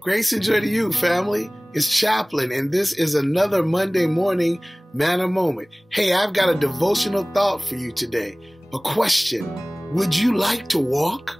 Grace and joy to you, family. It's Chaplain, and this is another Monday morning manna moment. Hey, I've got a devotional thought for you today. A question Would you like to walk?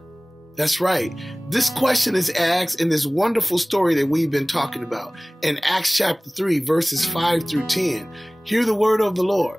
That's right. This question is asked in this wonderful story that we've been talking about in Acts chapter 3, verses 5 through 10. Hear the word of the Lord.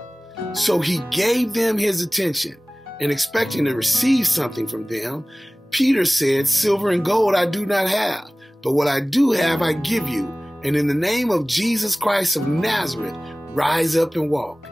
So he gave them his attention and expecting to receive something from them. Peter said, Silver and gold I do not have but what I do have, I give you. And in the name of Jesus Christ of Nazareth, rise up and walk.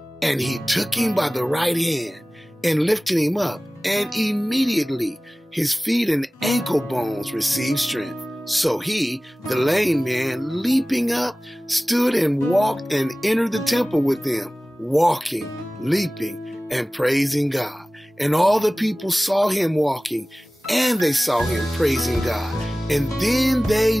And he took him by the right hand and lifted him up. And immediately his feet and ankle bones received strength. So he, the lame man, leaping up, stood and walked and entered the temple with them, walking, leaping, and praising God. And all the people saw him walking, and they saw him praising God. And then they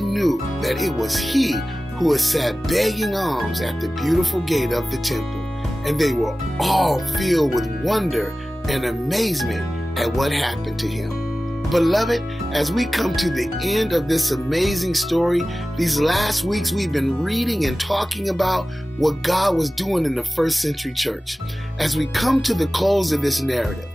knew that it was he who had sat begging alms at the beautiful gate of the temple. And they were all filled with wonder and amazement at what happened to him. Beloved, as we come to the end of this amazing story, these last weeks we've been reading and talking about what God was doing in the first century church. As we come to the close of this narrative,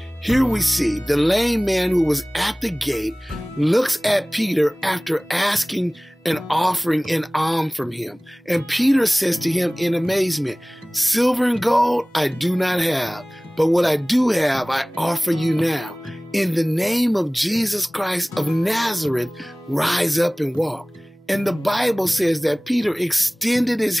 here we see the lame man who was at the gate looks at Peter after asking an offering in alms from him. And Peter says to him in amazement, Silver and gold I do not have, but what I do have I offer you now. In the name of Jesus Christ of Nazareth, rise up and walk. And the Bible says that Peter extended his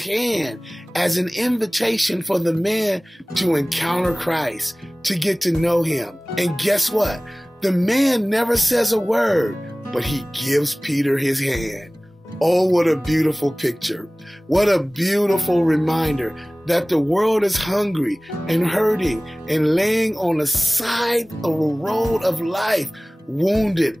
hand as an invitation for the man to encounter Christ, to get to know him. And guess what? The man never says a word, but he gives Peter his hand. Oh, what a beautiful picture. What a beautiful reminder that the world is hungry and hurting and laying on the side of a road of life wounded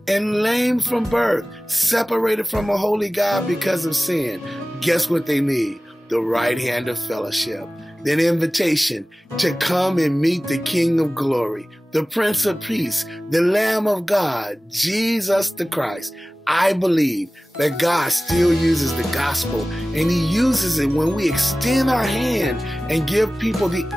and lame from birth, separated from a holy God because of sin. Guess what they need? The right hand of fellowship. An invitation to come and meet the King of glory, the Prince of Peace, the Lamb of God, Jesus the Christ. I believe that God still uses the gospel and He uses it when we extend our hand and give people the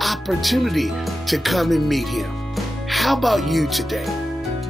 opportunity to come and meet Him. How about you today?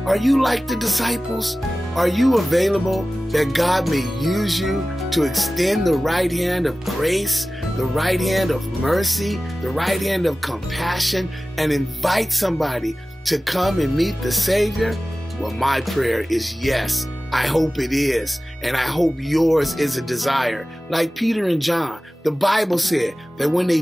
Are you like the disciples? Are you available that God may use you to extend the right hand of grace, the right hand of mercy, the right hand of compassion, and invite somebody to come and meet the Savior? Well, my prayer is yes. I hope it is. And I hope yours is a desire. Like Peter and John, the Bible said that when they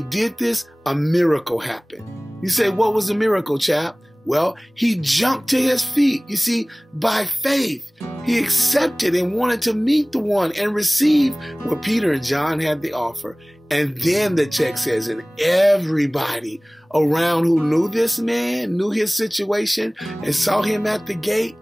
did this, a miracle happened. You say, what was the miracle, chap? Well, he jumped to his feet. You see, by faith, he accepted and wanted to meet the one and receive what Peter and John had to offer. And then the text says, and everybody around who knew this man, knew his situation, and saw him at the gate,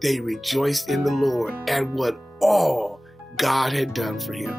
they rejoiced in the Lord at what all God had done for him.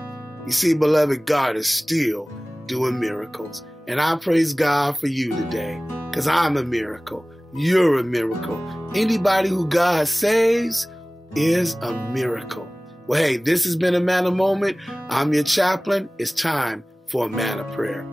You see, beloved, God is still doing miracles. And I praise God for you today because I'm a miracle. You're a miracle. Anybody who God saves is a miracle. Well, hey, this has been a manna moment. I'm your chaplain. It's time for a manna prayer.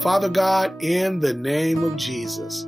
Father God, in the name of Jesus,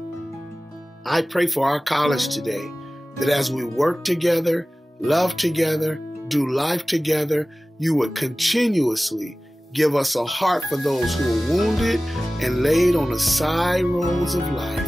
I pray for our college today that as we work together, love together, do life together, you would continuously give us a heart for those who are wounded and laid on the side roads of life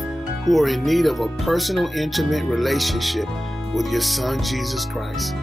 who are in need of a personal, intimate relationship with your Son, Jesus Christ.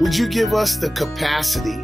Would you give us the capacity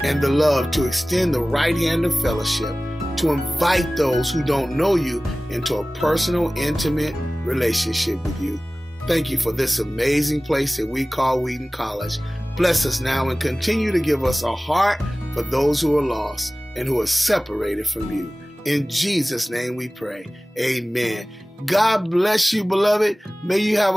and the love to extend the right hand of fellowship, to invite those who don't know you into a personal, intimate relationship with you? Thank you for this amazing place that we call Wheaton College. Bless us now and continue to give us a heart for those who are lost and who are separated from you. In Jesus' name we pray. Amen. God bless you, beloved. May you have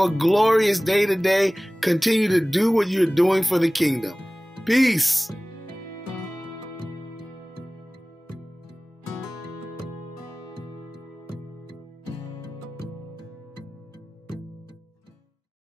a glorious day today. Continue to do what you're doing for the kingdom. Peace.